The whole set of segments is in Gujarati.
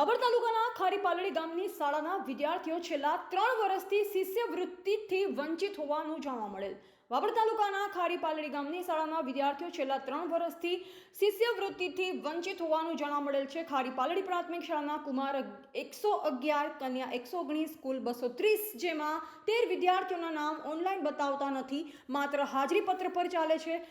બાબર તાલુકાના ખારીપાલડી ગામની શાળાના વિદ્યાર્થીઓ છેલ્લા ત્રણ વર્ષથી શિષ્યવૃત્તિથી વંચિત હોવાનું જાણવા મળેલ. બાબર તાલુકાના ખારીપાલડી ગામની શાળામાં વિદ્યાર્થીઓ છેલ્લા ત્રણ વર્ષથી શિષ્યવૃત્તિથી વંચિત હોવાનું જાણવા મળેલ છે. ખારીપાલડી પ્રાથમિક શાળાના કુમાર એકસો અગિયાર, કન્યા એકસો ઓગણીસ, કુલ બસો ત્રીસ જેમાં તેર વિદ્યાર્થીઓના નામ ઓનલાઈન બતાવતા નથી. માત્ર હાજરી પત્ર પર ચાલે છે.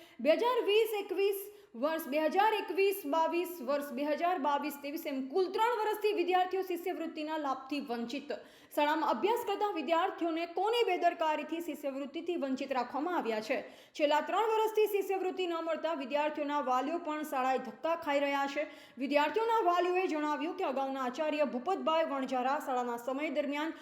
બે હજાર વીસ એકવીસ વર્ષ, બે હજાર એકવીસ બાવીસ વર્ષ, બે હજાર બાવીસ ત્રેવીસ એમ કુલ ત્રણ વર્ષથી વિદ્યાર્થીઓ શિષ્યવૃત્તિના લાભથી વંચિત શાળામાં અભ્યાસ કરતા વિદ્યાર્થીઓને કોની બેદરકારીથી શિષ્યવૃત્તિથી વંચિત રાખવામાં આવ્યા છે? છેલ્લા ત્રણ વર્ષથી શિષ્યવૃત્તિ ન મળતા વિદ્યાર્થીઓના વાલીઓ પણ શાળાએ ધક્કા ખાઈ રહ્યા છે. વિદ્યાર્થીઓના વાલીઓએ જણાવ્યું કે અગાઉના આચાર્ય ભૂપતભાઈ વણઝારા શાળાના સમય દરમિયાન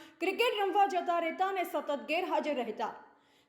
ક્રિકેટ રમવા જતા રહેતા અને સતત ગેરહાજર રહેતા.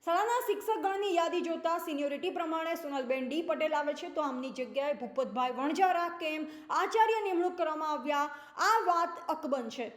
શાળાના શિક્ષકગણની યાદી જોતા સિનિયોરિટી પ્રમાણે સોનલબેન ડી પટેલ આવે છે. તો આમની જગ્યાએ ભૂપતભાઈ વણઝારા કેમ આચાર્ય નિમણૂક કરવામાં આવ્યા? આ વાત અકબંધ છે.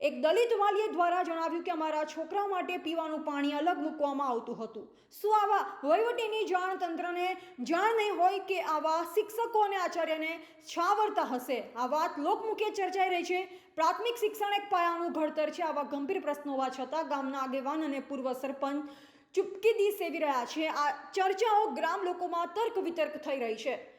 એક દલિત વાલીએ દ્વારા જણાવ્યું કે અમારા છોકરા માટે પીવાનું પાણી અલગ મૂકવામાં આવતું હતું. શું આવા વહીવટીની જાણ તંત્રને જાણ નહીં હોય કે આવા શિક્ષકો અને આચાર્યને છાવરતા હશે? આ વાત લોકમુખે ચર્ચાઈ રહી છે. પ્રાથમિક શિક્ષણ એક પાયાનું ઘડતર છે. આવા ગંભીર પ્રશ્નો હોવા છતાં ગામના આગેવાન અને પૂર્વ સરપંચ ચૂપકીદી સેવી રહ્યા છે. આ ચર્ચાઓ ગ્રામ લોકોમાં તર્ક વિતર્ક થઈ રહી છે.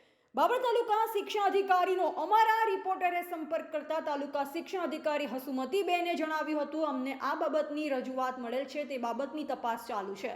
બાબર તાલુકા શિક્ષણ અધિકારીનો અમારા રિપોર્ટરે સંપર્ક કરતા તાલુકા શિક્ષણ અધિકારી હસુમતીબેને જણાવ્યું હતું, અમને આ બાબતની રજૂઆત મળેલ છે, તે બાબતની તપાસ ચાલુ છે.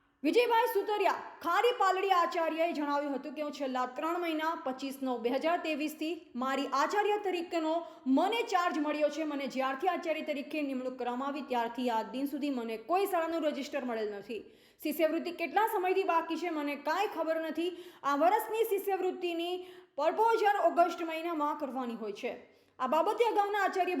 વિજયભાઈ સુતરિયા, ખારી પાલડી આચાર્યએ જણાવ્યું હતું કે હું છેલ્લા ત્રણ મહિના, પચીસ નવ, બે હજાર તેવીસથી મારી આચાર્ય તરીકેનો મને ચાર્જ મળ્યો છે, મને જ્યારથી આચાર્ય તરીકે નિમણૂક કરવામાં આવી ત્યારથી આ દિન સુધી મને કોઈ શાળાનું રજિસ્ટર મળેલ નથી. શિષ્યવૃત્તિ કેટલા સમયથી બાકી છે મને કાંઈ ખબર નથી. આ વર્ષની શિષ્યવૃત્તિની પ્રપોઝલ ઓગસ્ટ મહિનામાં કરવાની હોય છે. આ બાબતે અગાઉના આચાર્ય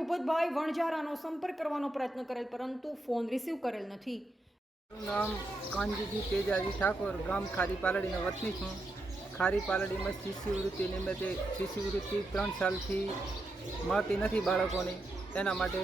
ભૂપતભાઈ વણઝારાનો સંપર્ક કરવાનો પ્રયત્ન કરેલ, પરંતુ ફોન રિસીવ કરેલ નથી. મારું નામ કાનજીજી તેજાજી ઠાકોર ગામ ખારી પાલડીનો વતની છું. ખારી પાલડીમાં શિષ્યવૃત્તિ નિમિત્તે શિષ્યવૃત્તિ ત્રણ સાલથી મળતી નથી બાળકોને. એના માટે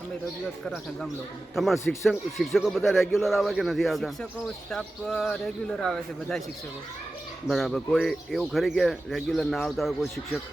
અમે રજૂઆત કરા છે ગામ લોકો તમારા શિક્ષક શિક્ષકો બધા રેગ્યુલર આવે કે નથી આવતા? શિક્ષકો સ્ટાફ રેગ્યુલર આવે છે બધા શિક્ષકો. બરાબર. કોઈ એવું ખરી કે રેગ્યુલર ના આવતા હોય કોઈ શિક્ષક?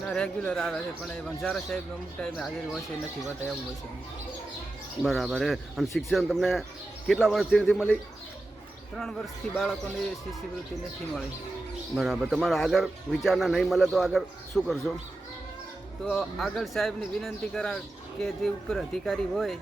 ના રેગ્યુલર આવે છે પણ એ વંજારા સાહેબ અમુક ટાઈમે હાજર હોય છે નથી હોતા એવું હોય છે. બરાબર અને શિક્ષણ તમને કેટલા વર્ષથી નથી મળી? ત્રણ વર્ષથી બાળકોને શિષ્યવૃત્તિ નથી મળી. બરાબર. તમારા આગળ વિચારના નહીં મળે તો આગળ શું કરશો? તો આગળ સાહેબને વિનંતી કરા કે જે ઉપર અધિકારી હોય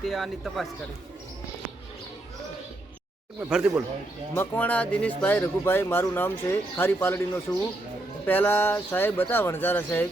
તે આની તપાસ કરે. ફરતી બોલો. મકવાણા દિનેશભાઈ રઘુભાઈ મારું નામ છે ખારી પાલડીનો છું. પહેલાં સાહેબ હતા વણઝારા સાહેબ.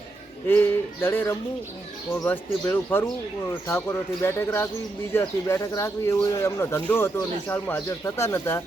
એ દડે રમવું વસ્તી ભેળું ફરવું ઠાકોરોથી બેઠક રાખવી બીજાથી બેઠક રાખવી એવો એમનો ધંધો હતો નિશાળમાં હાજર થતા નહોતા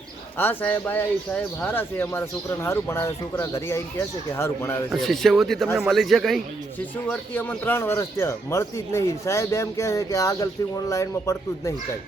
આ સાહેબ આયા એ સાહેબ હારા છે અમારા છોકરાને સારું ભણાવે છોકરા ઘરે આવીને કહે છે કે સારું ભણાવે છે. શિષ્યવૃત્તિ તમને મળી છે કઈ? શિષ્યવૃત્તિ અમને ત્રણ વર્ષ છે મળતી જ નહીં. સાહેબ એમ કહે છે કે આગળથી ઓનલાઈનમાં પડતું જ નહીં કાંઈ.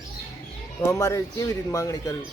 તો અમારે કેવી રીતે માંગણી કરવી?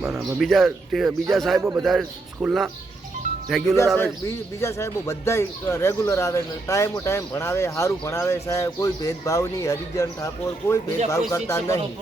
બરાબર. બીજા બીજા સાહેબો બધા સ્કૂલના? રેગ્યુલર આવે બીજા સાહેબો બધા રેગ્યુલર આવે ને ટાઈમો ટાઈમ ભણાવે સારું ભણાવે સાહેબ કોઈ ભેદભાવ નહીં હરિજન ઠાકોર કોઈ ભેદભાવ કરતા નહીં.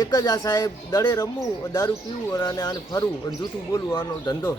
એક જ આ સાહેબ દડે રમવું દારૂ પીવું અને આને ફરવું અને જૂઠું બોલવું આનો ધંધો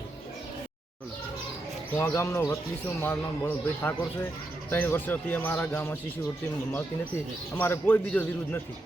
હું આ ગામનો વતની છું મારું નામ બળુભાઈ ઠાકોર છે. ત્રણ વર્ષોથી અમારા ગામમાં શિષ્યવૃત્તિ મળતી નથી. અમારે કોઈ બીજો વિરોધ નથી.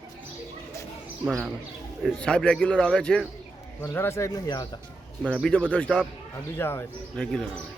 બરાબર. સાહેબ રેગ્યુલર આવે છે? વનઝારા સાહેબ નથી આવતા. બરાબર બીજો બધો સ્ટાફ આ બીજા આવે રેગ્યુલર આવે.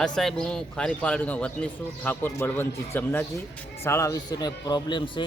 આ સાહેબ હું ખારી પાલડીનો વતની છું ઠાકોર બળવંતજી ચમનાજી શાળા વિશેનો એક પ્રોબ્લેમ છે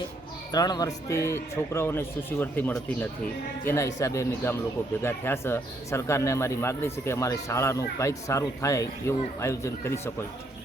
ત્રણ વર્ષથી છોકરાઓને શિષ્યવૃત્તિ મળતી નથી. એના હિસાબે અમે ગામ લોકો ભેગા થયા છે. સરકારને અમારી માગણી છે કે અમારી શાળાનું કંઈક સારું થાય એવું આયોજન કરી શકો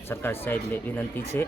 સરકાર સાહેબને વિનંતી છે.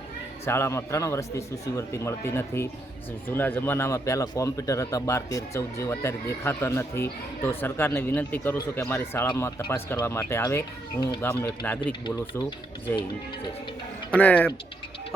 શાળામાં ત્રણ વર્ષથી શિષ્યવૃત્તિ મળતી નથી. જૂના જમાનામાં પહેલાં કોમ્પ્યુટર હતા બાર તેર ચૌદ જેવું અત્યારે દેખાતા નથી. તો સરકારને વિનંતી કરું છું કે અમારી શાળામાં તપાસ કરવા માટે આવે. હું ગામનો એક નાગરિક બોલું છું. જય હિન્દ જય અને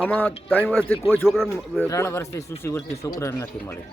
આમાં ત્રણ વર્ષથી કોઈ છોકરા ત્રણ વર્ષથી શિષ્યવૃત્તિ છોકરાને નથી મળી.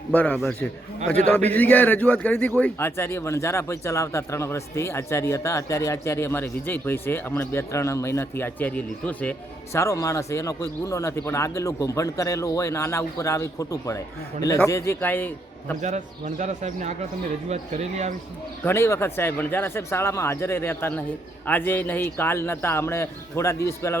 બરાબર છે. પછી તમે બીજી જગ્યાએ રજૂઆત કરી હતી કોઈ? આચાર્ય વણઝારાભાઈ ચલાવતા ત્રણ વર્ષથી આચાર્ય હતા. અત્યારે આચાર્ય અમારે વિજયભાઈ છે. અમને બે ત્રણ મહિનાથી આચાર્ય લીધું છે. સારો માણસ છે. એનો કોઈ ગુનો નથી પણ આગળનું ઘોંભણ કરેલું હોય ને આના ઉપર આવી ખોટું પડે. એટલે જે જે કાંઈ વણઝારા વણઝારા સાહેબને આગળ તમે રજૂઆત કરેલી આવી છે? ઘણી વખત સાહેબ વણજારા સાહેબ શાળામાં હાજરે રહેતા નહીં. આજે નહીં કાલ નહોતા હમણે થોડા દિવસ પહેલાં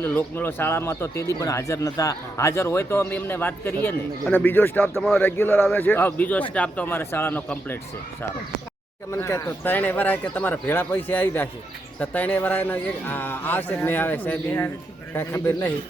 ઓલી લોકમેળો શાળામાં તો તે દી પણ હાજર નહોતા હાજર હોય તો અમે એમને વાત કરીએ ને. અને બીજો સ્ટાફ તમારો રેગ્યુલર આવે છે? હવે બીજો સ્ટાફ તો અમારે શાળાનો કમ્પ્લીટ છે. સારો. મને કે તો ત્રણે વરાય કે તમારા ભેળા પૈસા આવી જશે તો ત્રણે વરાયનો એક આ આવશે જ નહીં આવે સાહેબ કાંઈ ખબર નહીં.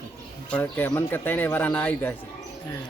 પણ કે મને કે ત્રણે વરાના આવી જશે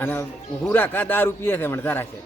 અને હુરા કા દારૂ પીએ છે મને જરા છે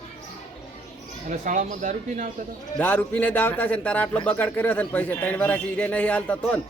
અને શાળામાં દારૂ પીને આવતા હતા? દારૂ પીને દાવતા છે ને તારા આટલો બગાડ કર્યો છે ને પૈસા ત્રણ વર્ષ ઈરે નહીં હાલતા તો ને.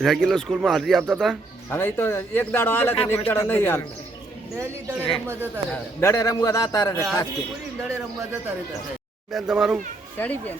રેગ્યુલર સ્કૂલમાં હાજરી આપતા હતા? હવે તો એક દાડો હાલે છે ને એક દાડો નહીં હાલતા દડે રમવા જતા દડે રમવા રહે ખાસ કરી દડે રમવા જતા રહેતા બેન તમારું? ચડીબેન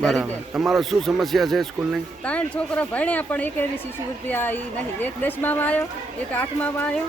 બરાબર. તમારો શું સમસ્યા છે સ્કૂલની? ત્રણ છોકરા ભણ્યા પણ એક એવી શિષ્યવૃત્તિ આવી નહીં. એક દસમામાં આવ્યો એક આઠમામાં આવ્યો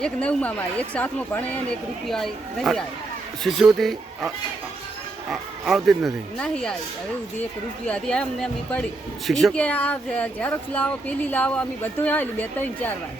એક નવમામાં આવ્યો. એક સાતમો ભણે અને એક રૂપિયો આવી નહીં આવી શિષ્યવૃત્તિ આવતી જ નથી. નહીં આવી. હવે સુધી એક રૂપિયા હતી એમ ને એમ ઈ પડી. શિક્ષક- કે આ ઝેરોક્સ લાવો પેલી લાવો અમે બધું આવેલું બે ત્રણ ચાર વાર.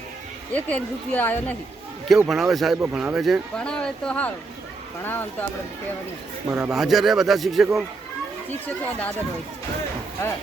એક એક રૂપિયો આવ્યો નહીં. કેવું ભણાવે સાહેબો? ભણાવે છે? ભણાવે તો સારું ભણાવે તો આપણે કહેવાનું બરાબર. હાજર રહે બધા શિક્ષકો? શિક્ષકો દાદર હોય. હા.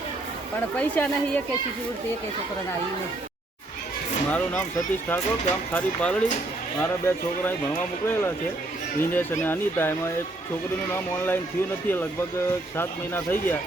પણ પૈસા નહીં એક શિષ્યવૃત્તિ એક છોકરાને આવી નહીં. મારું નામ સતીશ ઠાકોર ગામ ખારી પાલડી. મારા બે છોકરા ભણવા મોકલેલા છે. દિનેશ અને અનિતા એમાં એક છોકરીનું નામ ઓનલાઈન થયું નથી લગભગ સાત મહિના થઈ ગયા.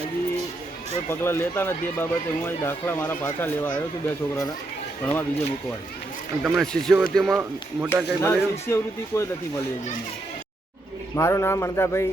હજી કોઈ પગલાં લેતા નથી એ બાબતે હું અહીં દાખલા મારા પાછા લેવા આવ્યો છું બે છોકરાના. ભણવા બીજે મૂકવા અને તમને શિષ્યવૃત્તિમાં મોટા કંઈ શિષ્યવૃત્તિ કોઈ નથી મળી હજી મારું નામ અણદાભાઈ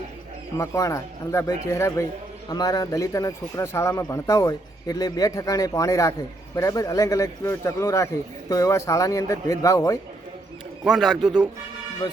મકવાણા અણદાભાઈ ચહેરાભાઈ. અમારા દલિતના છોકરા શાળામાં ભણતા હોય એટલે બે ઠકાણે પાણી રાખે. બરાબર? અલગ અલગ ચકલું રાખે. તો એવા શાળાની અંદર ભેદભાવ હોય? કોણ રાખતું હતું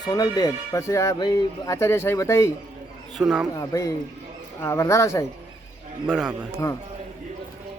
સોનલબેન. પછી આ ભાઈ આચાર્ય સાહેબ બતાવી. શું નામ? આ ભાઈ આ વરદારા સાહેબ બરાબર. હા.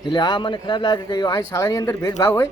એટલે આ મને ખરાબ લાગે કે આ શાળાની અંદર ભેદભાવ હોય.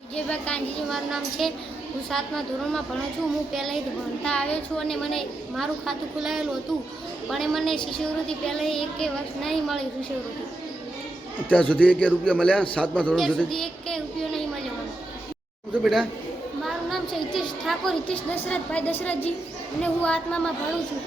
વિજયભાઈ કાંજીજી મારું નામ છે. હું સાતમા ધોરણમાં ભણું છું. હું પહેલાંથી ભણતા આવ્યો છું અને મને મારું ખાતું ખોલાયેલું હતું. પણ એ મને શિષ્યવૃત્તિ પહેલાં એક કે વર્ષ નહીં મળી શિષ્યવૃત્તિ. અત્યાર સુધી એક રૂપિયા મળ્યા? સાતમા ધોરણ સુધી? એક કે રૂપિયો નહીં મળ્યો મને. બેટા? નામ છે હિતેશ ઠાકોર હિતેશ દશરથભાઈ દશરથજી અને હું આત્મામાં ભણું છું.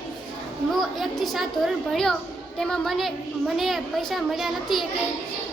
હું એકથી સાત ધોરણ ભણ્યો તેમાં મને મને પૈસા મળ્યા નથી કે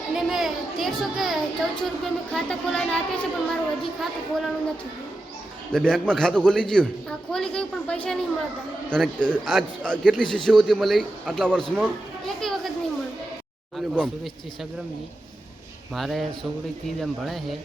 અને મેં તેરસો કે ચૌદસો રૂપિયા મેં ખાતા ખોલાવીને આપ્યા છે પણ મારું હજી ખાતું ખોલાણું નથી. એટલે બેંકમાં ખાતું ખોલી ગયું? આ ખોલી ગયું પણ પૈસા નહીં મળતા. તને આજ આ કેટલી શિષ્યવૃત્તિ મળી આટલા વર્ષમાં? એક વખત નહીં મળે. ગમ સુરેશજી સગરમજી. મારે છોકરીથી જેમ ભણે છે.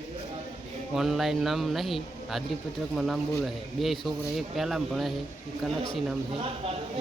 ઓનલાઈન નામ નહીં હાજરી પત્રકમાં નામ બોલે છે. બે છોકરા એક પહેલાં ભણે છે એ કનકસી નામ છે.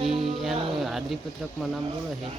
એ એનું હાજરી પત્રકમાં નામ બોલે છે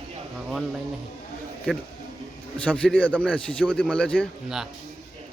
ઓનલાઈન નહીં. કેટ સબસિડી તમને શિષ્યવૃત્તિ મળે છે? ના.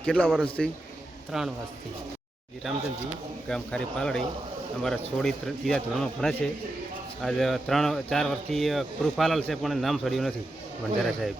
કેટલા વર્ષથી? ત્રણ વર્ષથી. રામચંદજી ગામ ખારી પાલડી. અમારા છોડી ત્રીજા ધોરણમાં ભણે છે. આજે ત્રણ ચાર વર્ષથી પ્રૂફ આલેલ છે પણ નામ છોડ્યું નથી વણઝારા સાહેબ.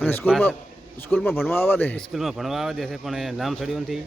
અને સ્કૂલમાં સ્કૂલમાં ભણવા આવવા દે? સ્કૂલમાં ભણવા દે છે પણ એ નામ ચડ્યું નથી.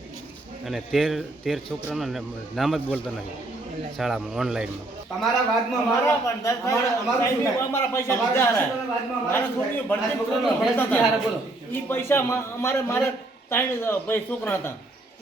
અને તેર તેર છોકરાના નામ- નામ જ બોલતા નથી શાળામાં ઓનલાઈનમાં. તમારા વાદમાં મારા અમારા પૈસા લીધા મારા છોકરીઓ ભણતી ભણતા બોલો. એ પૈસા અમારે મારા ત્રણ ભાઈ છોકરા હતા.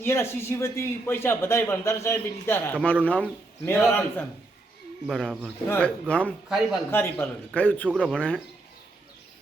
એના શિષ્યવૃત્તિ પૈસા બધાય ભણતા સાહેબ લીધા હતા તમારું નામ? મેરા રામચંદ બરાબર. ગામ? ખારી ખારીપાલ કયું છોકરો ભણે? છે?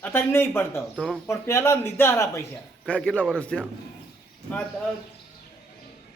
અત્યારે નહીં ભણતા તો? પણ પહેલા લીધા હારા પૈસા. કયા કેટલા વર્ષ થયા?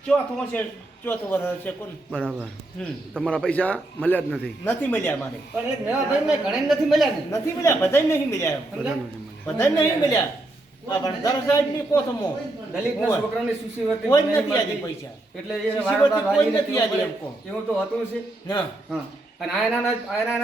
ચોથો ત- છે ચોથો વર્ષ છે કોણ? બરાબર. હમ. તમારા પૈસા મળ્યા જ નથી. નથી મળ્યા મારે. પણ એક નવા ભાઈને ઘણા નથી મળ્યા ને? નથી મળ્યા બધા નહીં મળ્યા. બધા નથી મળ્યા. બધાય નહીં મળ્યા.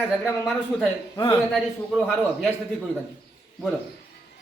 ઝઘડામાં મારું શું થાય. છોકરો સારો અભ્યાસ નથી કોઈ કરી બોલો.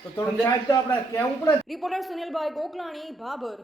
તો થોડું આપણે કેવું પડે રિપોર્ટર સુનિલભાઈ ગોકલાણી ભાભર.